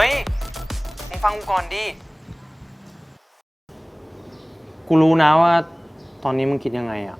ฮ้ยมึงฟังกูก่อนดิ กูรู้นะว่า ตอนนี้มึงคิดยังไงอะ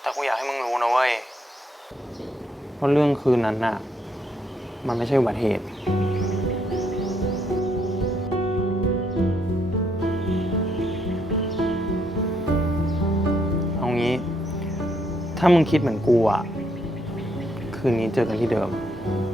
แต่กูอยากให้มึงรู้นะเว้ยว่าเรื่องคืนนั้นน่ะ มันไม่ใช่อุบัติเหตุ เอางี้ ถ้ามึงคิดเหมือนกูอะคืนนี้เจอกันที่เดิมไ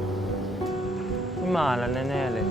ม่มาแล้วแน่ ๆ เลย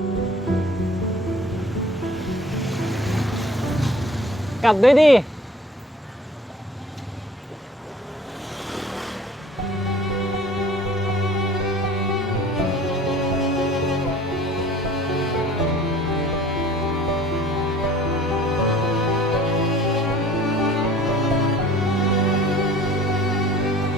กลับด้วยดิ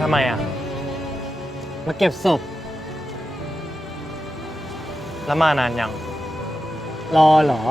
ทำไมอะ มาเก็บศพ แล้วมานานยัง รอเหรอ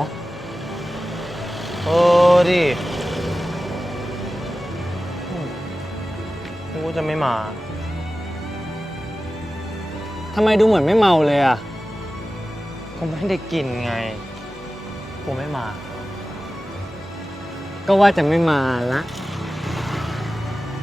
เออดินึกว่าจะไม่มา ทำไมดูเหมือนไม่เมาเลยอะ ก็ไม่ได้กินไงกูไม่มา ก็ว่าจะไม่มาละ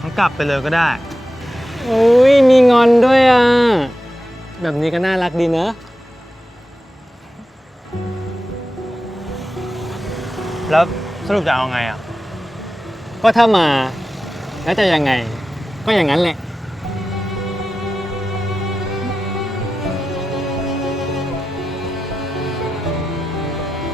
มันกลับไปเลยก็ได้ อุ้ยมีงอนด้วยอะ แบบนี้ก็น่ารักดีเนอะ แล้วสรุปจะเอาไงอะ ก็ถ้ามา แล้วจะยังไง ก็อย่างนั้นแหละ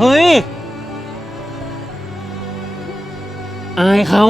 เฮ้ย อายเขา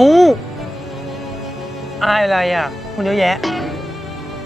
อายอะไรอะคนเยอะแยะ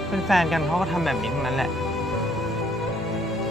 เป็นแฟนกันเขาก็ทำแบบนี้ทั้งนั้นแหละ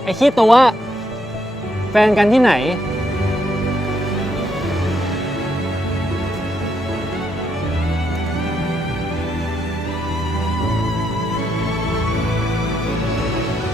ไอ้ขี้ตัว แฟนกันที่ไหน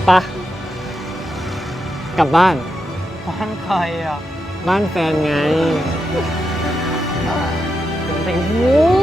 ปะ กลับบ้าน บ้านใครอะ บ้านแฟนไงเป็นโอ้